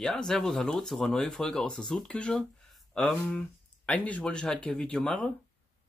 Ja, servus, hallo zu einer neuen Folge aus der Sudküche. Ähm, eigentlich wollte ich halt kein Video machen,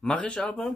mache ich aber.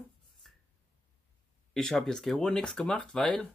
Ich habe jetzt gehör nichts gemacht, weil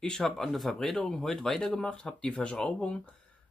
ich habe an der Verbreiterung heute weitergemacht, habe die Verschraubung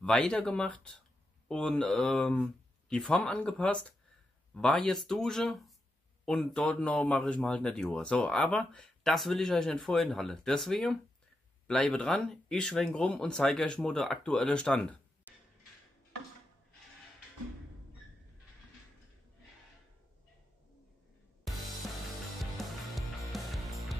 weitergemacht und ähm, die Form angepasst. War jetzt Dusche und dort noch mache ich mal halt nicht die Uhr. So, aber das will ich euch nicht vorenthalten. Deswegen bleibe dran, ich schwenke rum und zeige euch mal der aktuelle Stand.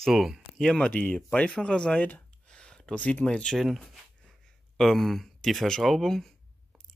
So, hier mal die Beifahrerseite. Da sieht man jetzt schön ähm, die Verschraubung.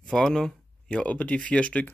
Vorne, hier oben die vier Stück.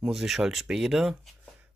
Muss ich halt später,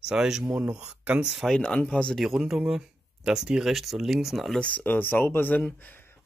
sage ich mal, noch ganz fein anpassen, die Rundungen, dass die rechts und links und alles äh, sauber sind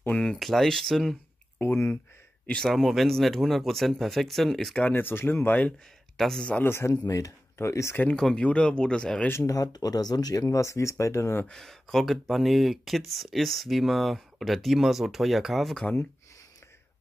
und gleich sind. Und ich sage mal, wenn sie nicht 100% perfekt sind, ist gar nicht so schlimm, weil das ist alles handmade. Da ist kein Computer, wo das errechnet hat oder sonst irgendwas, wie es bei den Rocket Bunny Kids ist, wie man oder die man so teuer kaufen kann.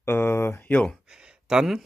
Äh, jo, dann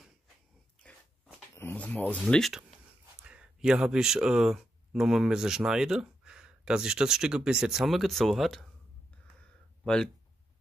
muss man aus dem Licht. Hier habe ich äh, nochmal ein bisschen schneiden, dass sich das Stück bis jetzt zusammengezogen hat, weil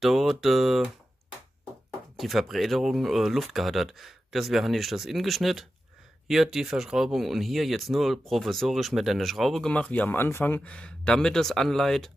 dort äh, die Verbreiterung äh, Luft gehabt hat. Deswegen habe ich das ingeschnitten hier die Verschraubung und hier jetzt nur provisorisch mit einer Schraube gemacht, wie am Anfang, damit es anleiht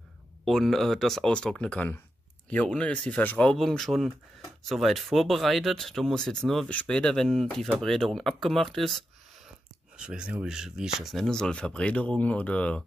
und äh, das austrocknen kann. Hier unten ist die Verschraubung schon soweit vorbereitet. Du musst jetzt nur später, wenn die Verbrederung abgemacht ist, ich weiß nicht, wie ich, wie ich das nennen soll, Verbrederung oder,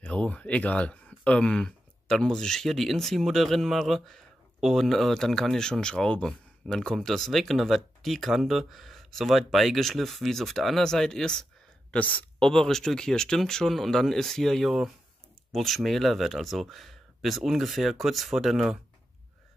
ja, egal. Ähm, dann muss ich hier die Inziehmutter drin machen und äh, dann kann ich schon schrauben. Dann kommt das weg und dann wird die Kante soweit beigeschliffen, wie es auf der anderen Seite ist. Das obere Stück hier stimmt schon und dann ist hier ja, wo es schmäler wird. Also bis ungefähr kurz vor der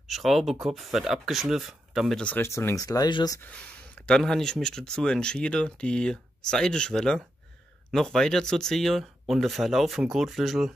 Schraubekopf wird abgeschliffen, damit es rechts und links gleich ist. Dann habe ich mich dazu entschieden, die Seitenschwelle noch weiter zu ziehen und den Verlauf vom Kotflügel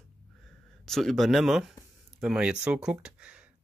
zu übernehmen. Wenn man jetzt so guckt,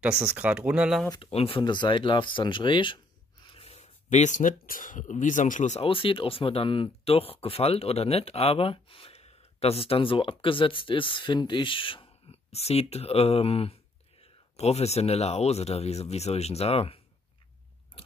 dass es gerade runterläuft und von der Seite läuft es dann schräg weiß nicht, wie es am Schluss aussieht, ob es mir dann doch gefällt oder nicht, aber dass es dann so abgesetzt ist, finde ich, sieht ähm, professioneller aus, oder wie, wie soll ich denn sagen?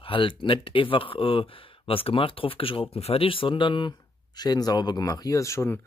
Halt nicht einfach äh, was gemacht, draufgeschraubt und fertig, sondern schön sauber gemacht. Hier ist schon,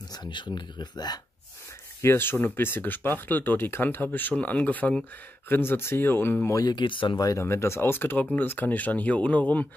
jetzt habe ich drin gegriffen, hier ist schon ein bisschen gespachtelt, dort die Kante habe ich schon angefangen Rinse ziehe und geht es dann weiter. Wenn das ausgetrocknet ist, kann ich dann hier unten rum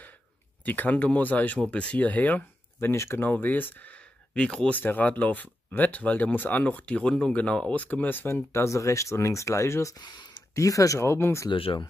die Kante muss, sage ich mal, bis hierher, wenn ich genau weiß, wie groß der Radlauf wird, weil der muss auch noch die Rundung genau ausgemessen werden, da sie rechts und links gleich ist. Die Verschraubungslöcher,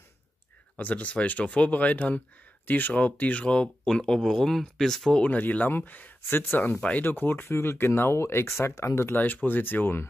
also das, was ich da vorbereitet habe, die Schraub, die Schraub und oben rum bis vor unter die Lampe, sitze an beide Kotflügel genau exakt an der gleichen Position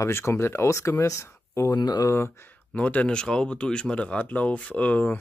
habe ich komplett ausgemessen und äh, nur deine Schraube tue ich mal den Radlauf äh,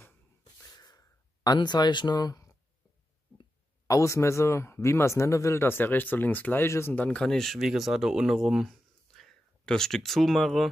anzeichnen, ausmesse, wie man es nennen will, dass der rechts und links gleich ist und dann kann ich, wie gesagt, da unten rum das Stück zumachen,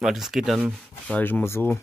weil das geht dann, sage ich mal so,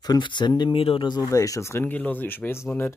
5 cm oder so, weil ich das reingelassen, ich weiß es noch nicht,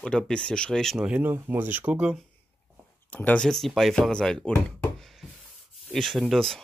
oder ein bisschen schräg nur hin, muss ich gucken. Das ist jetzt die Beifahrerseite und ich finde das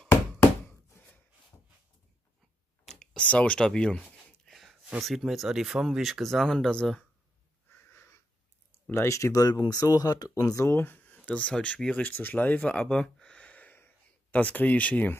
sau stabil. Da sieht man jetzt auch die Form, wie ich gesagt habe, dass er leicht die Wölbung so hat und so. Das ist halt schwierig zu schleifen, aber das kriege ich hier.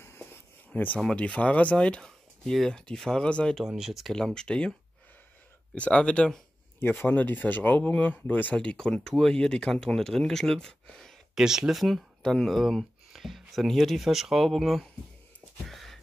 Jetzt haben wir die Fahrerseite. Hier die Fahrerseite, da habe ich jetzt keine Lampe stehe. Ist auch wieder hier vorne die Verschraubungen. Da ist halt die Kontur hier, die Kantone drin geschliffen. Geschliffen. Dann ähm, sind hier die Verschraubungen.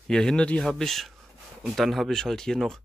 Hier hinter die habe ich. Und dann habe ich halt hier noch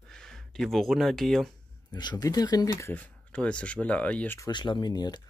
die, wo runtergehe. Ja, schon wieder hingegriffen. Da ist der Schweller erst frisch laminiert.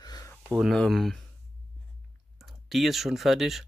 Und ähm, die ist schon fertig.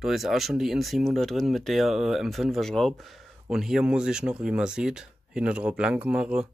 Da ist auch schon die da drin mit der äh, M5er Schraube. Und hier muss ich noch, wie man sieht, hinten drauf blank machen.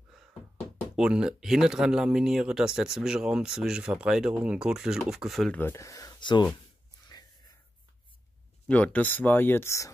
und hinten dran laminiere, dass der Zwischenraum zwischen Verbreiterung und Kotflügel aufgefüllt wird. So. Ja, das war jetzt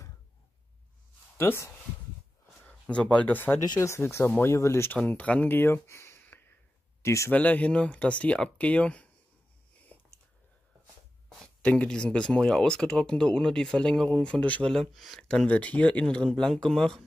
das. Und sobald das fertig ist, wie gesagt, morgen will ich dran, dran gehe, die Schwelle hin, dass die abgehe. Denke, die sind bis morgen ausgetrocknet, ohne die Verlängerung von der Schwelle. Dann wird hier innen drin blank gemacht,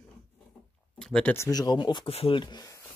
wird der Zwischenraum aufgefüllt.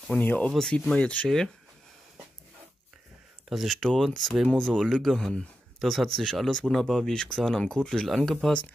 Und hier oben sieht man jetzt schön, dass ich da zweimal so eine Lücke habe. Das hat sich alles wunderbar, wie ich gesagt habe, am Kotflügel angepasst.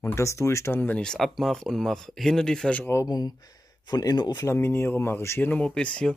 Und das tue ich dann, wenn ich es abmache und mache hinten die Verschraubung von innen auflaminiere, mache ich hier nochmal ein bisschen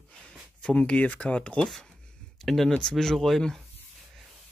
vom GFK drauf in den Zwischenräumen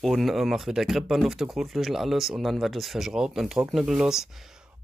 und äh, mache wieder Kreppband auf der Kotflügel alles und dann wird es verschraubt und trocknen gelassen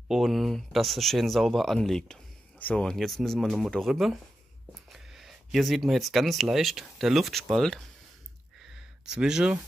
und dass es schön sauber anliegt. So, und jetzt müssen wir nochmal darüber. Hier sieht man jetzt ganz leicht der Luftspalt zwischen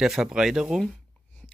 der Verbreiterung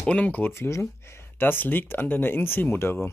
und dem Kotflügel. Das liegt an der Inziehmutter.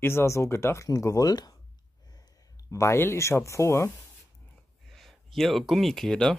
Ist er so gedacht und gewollt, weil ich habe vor, hier eine Gummikette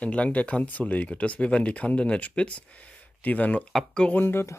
entlang der Kante zu legen. Deswegen werden die Kante nicht spitz, die werden abgerundet,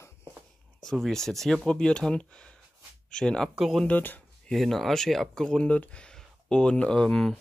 so wie ich es jetzt hier probiert habe. Schön abgerundet, hier hinten auch schön abgerundet und ähm,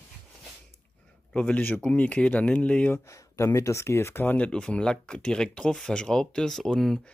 da will ich eine Gummikette dann hinlegen, damit das GFK nicht auf dem Lack direkt drauf verschraubt ist und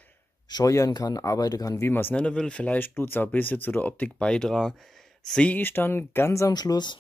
scheuern kann, arbeiten kann, wie man es nennen will. Vielleicht tut es auch ein bisschen zu der Optik beitragen. Sehe ich dann ganz am Schluss,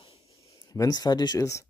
wenn es fertig ist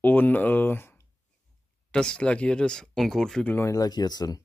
und äh, das lackiert ist und Kotflügel neu lackiert sind.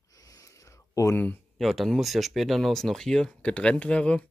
Und ja, dann muss ja später noch hier getrennt werden.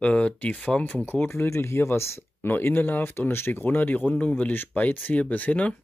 Äh, die Form vom Kotflügel hier, was noch innen läuft und ein Stück runter, die Rundung will ich beiziehen bis hinne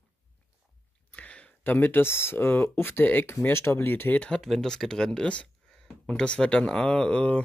damit es äh, auf der Eck mehr Stabilität hat, wenn das getrennt ist. Und das wird dann auch äh,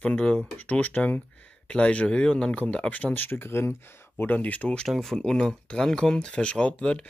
von der Stoßstange gleiche Höhe und dann kommt der Abstandsstück drin, wo dann die Stoßstange von unten dran kommt, verschraubt wird,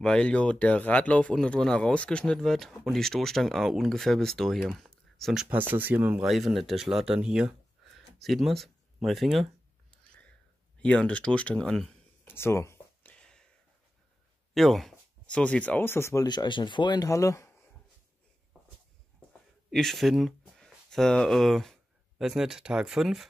weil ja der Radlauf unten drunter rausgeschnitten wird und die Stoßstange auch ungefähr bis da hier. Sonst passt das hier mit dem Reifen nicht. Der schlägt dann hier, sieht man es? Mein Finger. Hier an der Stoßstange an. So. Jo, so sieht's aus, das wollte ich euch nicht vorenthalten. Ich finde, äh, weiß nicht, Tag 5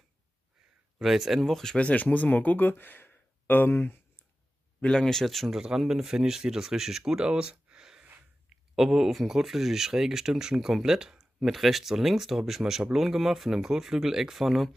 oder jetzt eine Woche, ich weiß nicht, ich muss mal gucken, ähm, wie lange ich jetzt schon da dran bin, finde ich, sieht das richtig gut aus. Aber auf dem Kotflügel die Schräge stimmt schon komplett. Mit rechts und links, da habe ich mal Schablonen gemacht von dem Kotflügel-Eck vorne.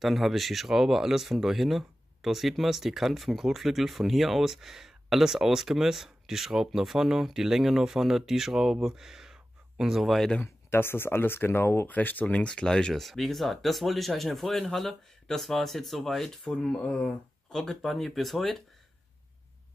Dann habe ich die Schraube, alles von da hinten. Da sieht man es, die Kante vom Kotflügel von hier aus. Alles ausgemessen die Schrauben nach vorne, die Länge nach vorne, die Schraube und so weiter, dass das alles genau rechts und links gleich ist. Wie gesagt, das wollte ich euch in vorhin Halle. Das war es jetzt soweit vom äh, Rocket Bunny bis heute.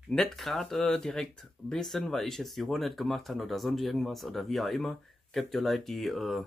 Nicht gerade äh, direkt bisschen, weil ich jetzt die Hornet gemacht habe oder sonst irgendwas oder wie auch immer. Gibt ja Leute, die äh,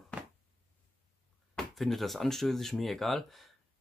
findet das anstößig, mir egal.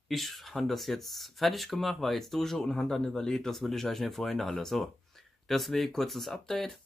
Ich habe das jetzt fertig gemacht, war jetzt durch und habe dann überlegt, das will ich euch nicht vorhin Halle. So, Deswegen kurzes Update.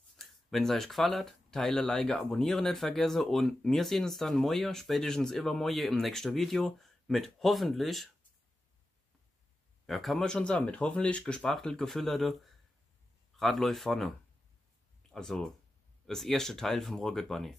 Wenn es euch gefallen Teile, Like, abonnieren nicht vergessen und wir sehen uns dann morgen, spätestens übermorgen im nächsten Video mit hoffentlich, ja kann man schon sagen, mit hoffentlich gespachtelt gefüllerte Radläufe vorne. Also das erste Teil vom Rocket Bunny.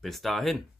Bis dahin.